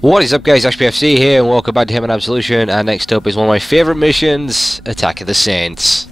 What is up guys, AshBFC here and welcome back to Hitman Absolution and next up is one of my favourite missions, Attack of the Saints.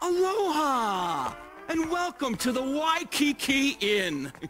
Aloha! And welcome to the Waikiki Inn.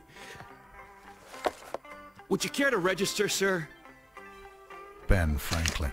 Would you care to register, sir? Ben Franklin.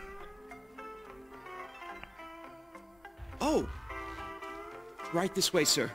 Oh. Right this way, sir.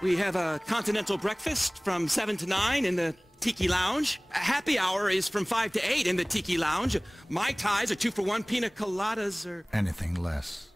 We have a continental breakfast from 7 to 9 in the Tiki Lounge. A happy hour is from 5 to 8 in the Tiki Lounge. Mai tais are 2 for 1 pina coladas or... Anything less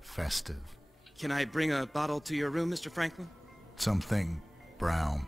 festive. Can I bring a bottle to your room, Mr. Franklin? Something brown.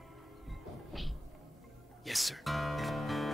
Yes, sir.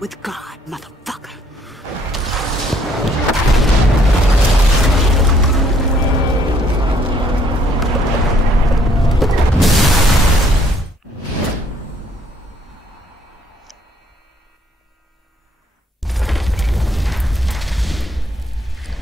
With God, motherfucker.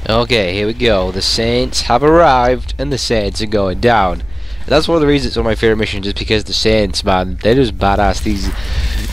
Okay, here we go. The Saints have arrived and the Saints are going down. That's one of the reasons it's one of my favourite missions, just because the Saints, man, they're just badass. These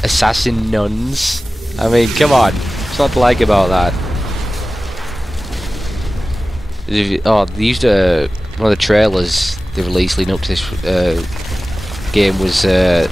assassin nuns. I mean, come on. What's not to like about that? Oh, they used uh, one of the trailers they released leading up to this uh, game was uh,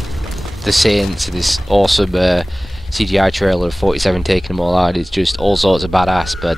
the Saints, this awesome uh, CGI trailer of 47 taking them all out. It's just all sorts of badass, but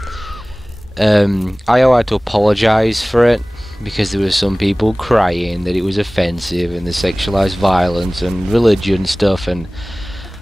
um, I had to apologise for it because there were some people crying that it was offensive and the sexualised violence and religion stuff and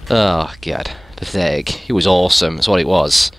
oh god, pathetic. It was awesome. That's what it was.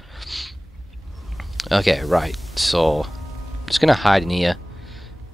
Okay, right. So I'm just gonna hide in here.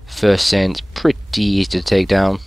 First Saint's pretty easy to take down.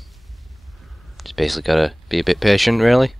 Just basically gotta be a bit patient, really.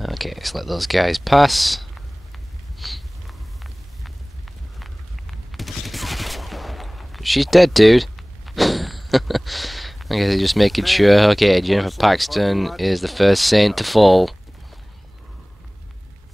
Okay, let's let those guys pass. She's dead, dude. I guess just making sure. Okay, Jennifer Paxton is the first saint to fall.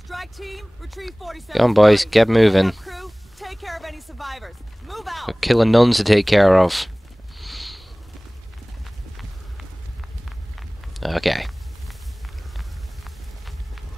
Strike team, retrieve 47 Come on, boys, get moving. Crew, take care of any survivors. Move out. Got killer nuns to take care of. Okay.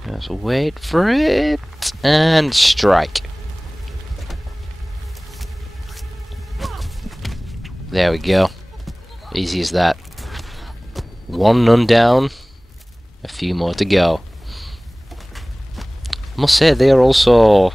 Let's wait for it and strike. There we go. Easy as that. One nun down. A few more to go. Must say they are also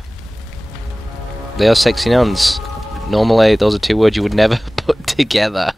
they are sexy nuns. Normally those are two words you would never put together.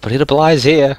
but it applies here.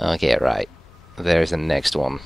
Okay, right. There's the next one.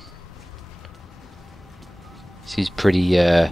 Is pretty uh,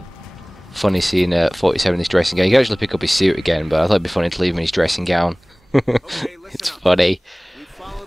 funny seeing uh, 47 in his dressing gown. You can actually pick up his suit again, but I thought it'd be funny to leave him in his dressing gown. Okay, it's funny.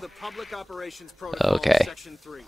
The public operations protocol Okay. 3.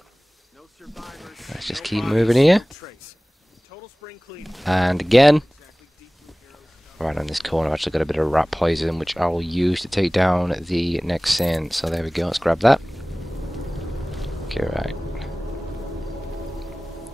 No. Let's just keep moving here. And again, Exactly D2 heroes. right on this corner, I've actually got a bit of rat poison, which I will use to take down the next sin. So there we go, let's grab that. Okay, right.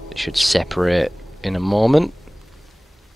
It should separate in a moment.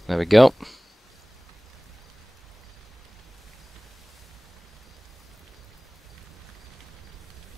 There we go.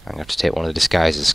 I'm going to have to take one of the disguises.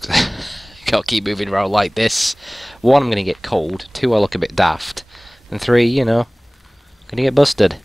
can't keep moving around like this. One, I'm going to get cold. Two, I look a bit daft. And three, you know, I'm going to get busted.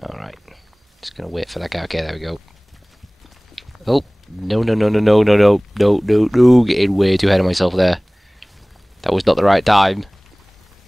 Alright. Just going to wait for that guy. Okay, there we go. Oh no, no, no, no, no, no, no, no, no, no. Getting way too ahead of myself there. That was not the right time.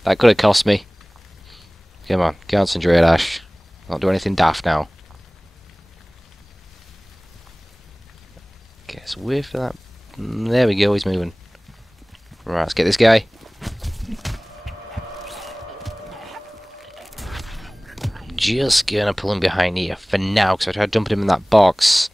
That could have cost me. Come on, concentrate, Ash. Not do anything daft now. Okay, so wait for that. Mm, There we go, he's moving. Right, let's get this guy. Just gonna pull him behind here for now, because I try dumping him in that box,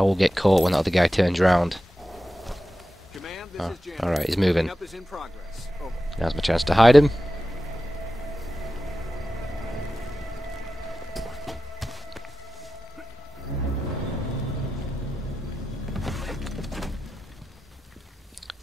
I will get caught when the other guy turns around. Oh, ah, alright, he's moving. Cleanup is in progress. Over. Now's my chance to hide him.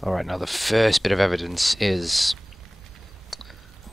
Alright, now the first bit of evidence is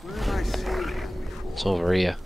Where have I seen him before? it's over here.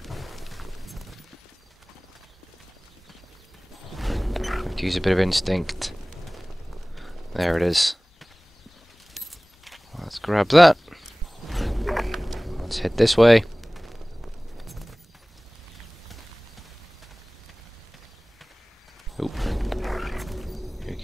Use a bit of instinct. There it is. Let's grab that. Let's head this way. We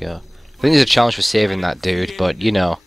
go. I think there's a challenge for saving that dude, but you know.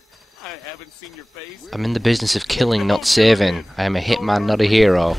I'm in the business of killing, not saving. I am a hitman, not a hero.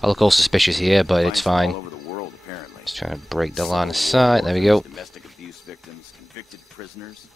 I look all suspicious here, but it's fine. All over the world, apparently. Just trying to break the line of sight. There we go. Domestic abuse victims, convicted prisoners.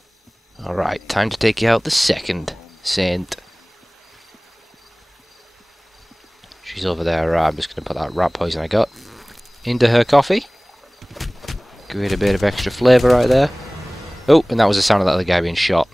Alright, time to take out the second saint. She's over there. Right, I'm just going to put that rat poison I got into her coffee. Create a bit of extra flavour right there. Oh, and that was the sound of that other guy being shot.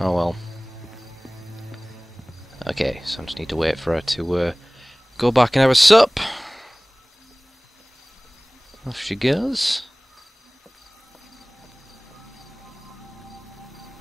Oh well. Okay, so I just need to wait for her to uh, go back and have a sup. Off she goes.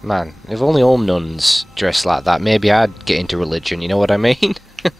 Man, if only all nuns dressed like that, maybe I'd get into religion, you know what I mean?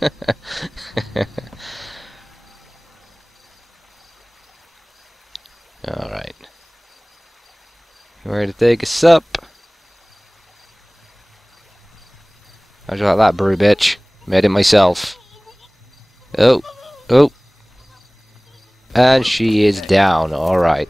Alright. You ready to take a sup? How'd you like that, brew bitch? Made it myself. Oh, oh. And she is down, alright.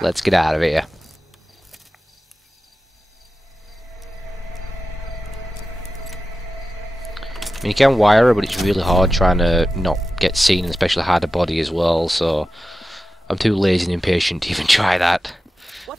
Let's get out of here. I mean, you can wire her, but it's really hard trying to not get seen, and especially hide a body as well, so... I'm too lazy and impatient to even try that.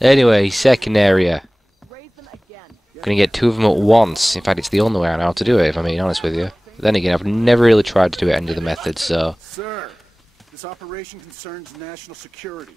Anyway, second area. I'm. Gonna get two of them at once. In fact, it's the only way I know how to do it, if I'm being honest with you. Then again, I've never really tried to do it under the method, so... Sir, this operation concerns national security.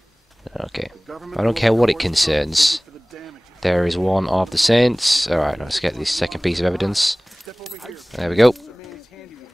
Okay. I don't care what it concerns. responsibility for the damages. There is one of the saints. Alright, let's get this second piece of evidence. Step over here. There we go. It's a man's handiwork.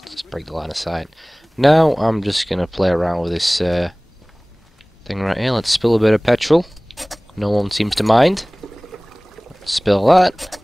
Let's break the line of sight. Now I'm just gonna play around with this uh, thing right here. Let's spill a bit of petrol. No one seems to mind. Let's spill that.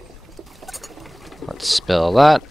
Let's spill that.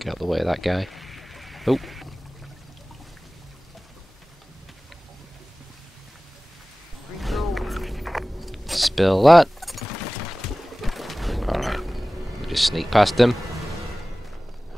Get out the way of that guy. Oh. Spill that. Alright. Just sneak past him.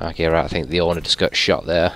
Okay, right, I think the owner just got shot there.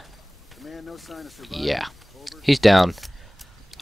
Yeah. He's down.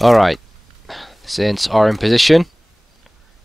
Alright. The Saints are in position.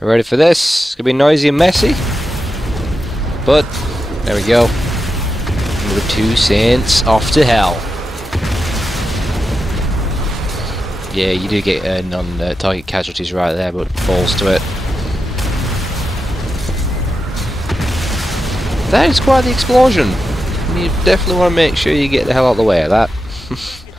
You ready for this? It's gonna be noisy and messy. But, there we go. Number two Saints off to hell. Yeah, you do get uh, non-target casualties right there, but falls to it. That is quite the explosion. You definitely want to make sure you get the hell out of the way of that.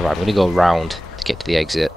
Alright, I'm going to go round to get to the exit.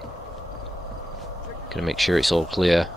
Gonna make sure it's all clear.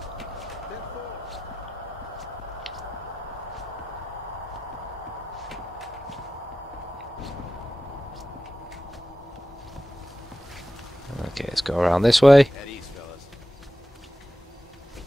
Okay, let's go around this way. At ease, fellas.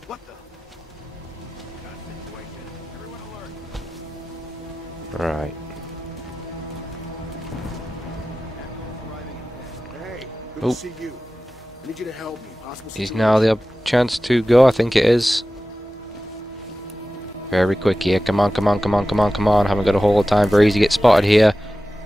What the? Got a situation. Everyone alert. Right. Hey, Oh. to. I need you to help me. Possible Is now the chance to go? I think it is. Very quick here. Come on, come on, come on, come on, come on. Haven't got a whole lot of time. Very easy to get spotted here.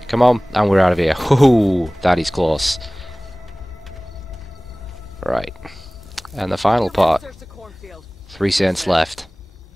Come on, and we're out of here. Ooh, that is close. And the final part. Search the cornfield. Three cents left.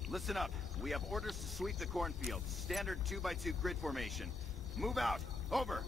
Listen up. We have orders to sweep the cornfield. Standard 2x2 grid formation. Move out. Over.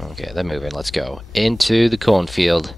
Okay, they're moving. Let's go. Into the cornfield.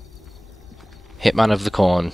Hitman of the corn.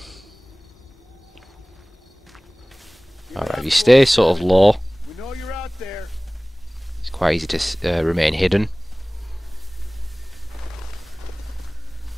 Alright, if you stay sort of low, We know you're out there. it's quite easy to uh, remain hidden.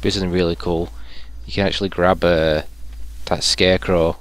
This isn't really cool. You can actually grab uh, that scarecrow.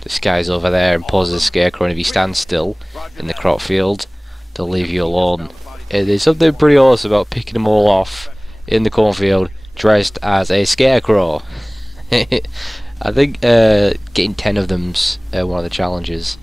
This guy's over there and pose as a scarecrow, and if you stand still in the crop field, they'll leave you alone. Uh, There's something pretty awesome about picking them all off in the cornfield dressed as a scarecrow. I think uh, getting 10 of them's uh, one of the challenges.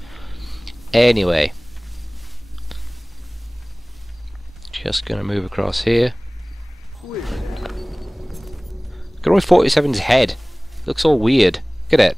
Anyway, just gonna move across here. Look at Roy 47's head. Looks all weird. Look at it.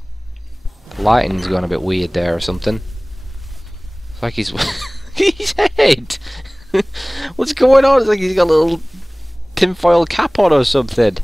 The lighting's gone a bit weird there or something. It's like he's his head. What's going on? It's like he's got a little tinfoil cap on or something.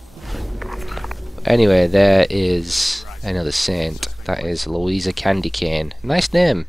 Anyway, there is another saint. That is Louisa Candy Cane. Nice name.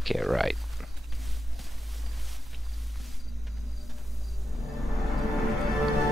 Okay, right.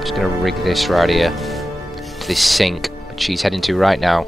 Just gonna rig this right here to this sink, which she's heading to right now.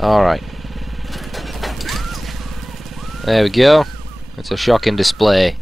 Alright. There we go. It's a shocking display.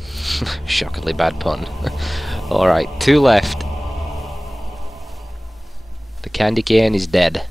Shockingly bad pun. Alright, two left. The candy cane is dead.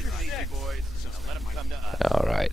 Nice and easy, boys. Now let 'em come to us. Alright.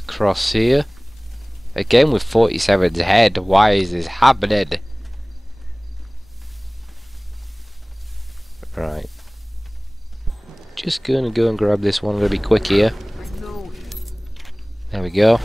Cross here. Again with 47's head. Why is this happening? Right. Just gonna go and grab this one. Gonna be quick here. There we go.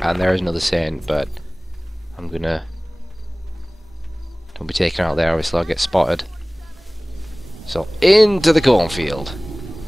And there's another saint, but I'm gonna don't be taken out there, obviously I'll get spotted. So into the cornfield.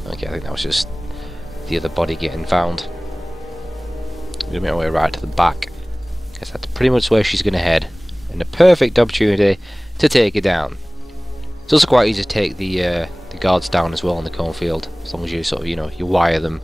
Okay, I think that was just the other body getting found. I'm gonna make my way right to the back. Because that's pretty much where she's gonna head. And a perfect opportunity to take her down. It's also quite easy to take the uh, the guards down as well in the cornfield, as long as you sort of you know you wire them.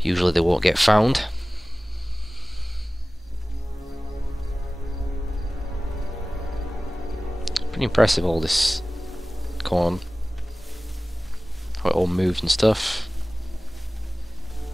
Usually they won't get found. Pretty impressive all this corn, how it all moves and stuff.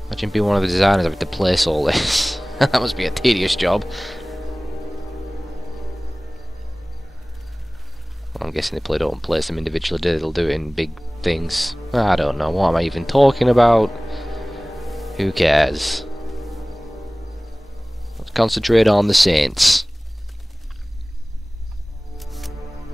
Imagine being one of the designers having to place all this. that must be a tedious job. Well, I'm guessing they probably don't place them individually? They'll do it in big things. I don't know. What am I even talking about? Who cares? Let's concentrate on the Saints.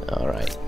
Alright.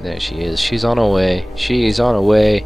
There she is. She's on her way. She's on her way.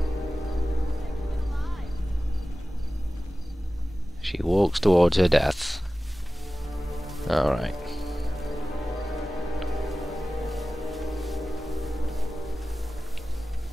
She walks towards her death. Alright.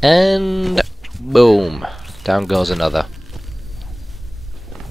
And boom. Down goes another.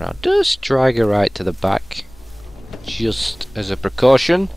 Now just drag her right to the back. Just as a precaution.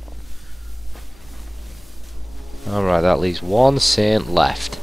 Alright, that leaves one saint left.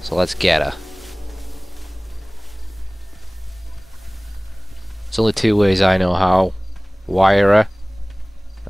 So let's get her. There's only two ways I know how. Wire her.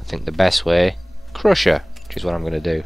I think the best way. Crusher, which is what I'm going to do.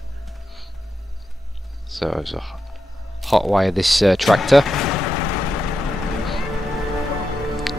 So, it's hot wire this uh, tractor.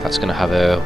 That's going to have a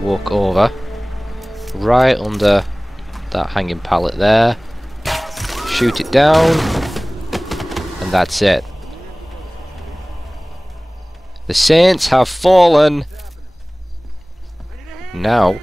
walk over right under that hanging pallet there. Shoot it down, and that's it. The Saints have fallen. No.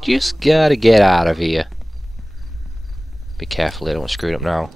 Just gotta get out of here. Be careful I don't screw it up now.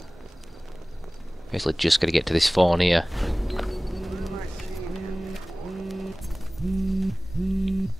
Basically just gotta get to this phone here.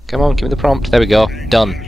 Come on, give me the prompt. There we go. Done.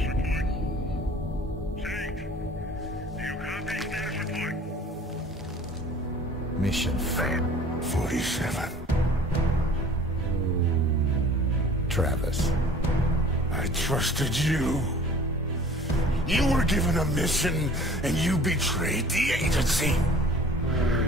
The agency.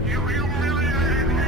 You humiliated me.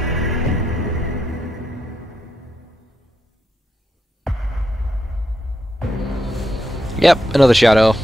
Yep, another shadow.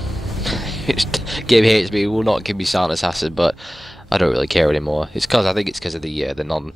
Game hates me. Will not give me silent assassin, but I don't really care anymore. It's because I think it's because of the uh, the non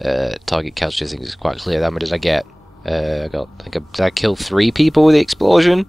uh, target casualties. I think it's quite clear. How many did I get? Uh, I got. I think I, did I kill three people with the explosion.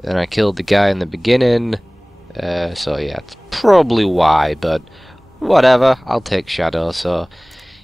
Then I killed the guy in the beginning. Uh, so yeah, it's probably why. But whatever. I'll take shadow. So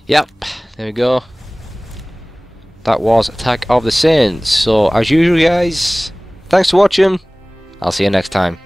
yep, there we go. That was Attack of the Saints. So as usual, guys. Thanks for watching. I'll see you next time.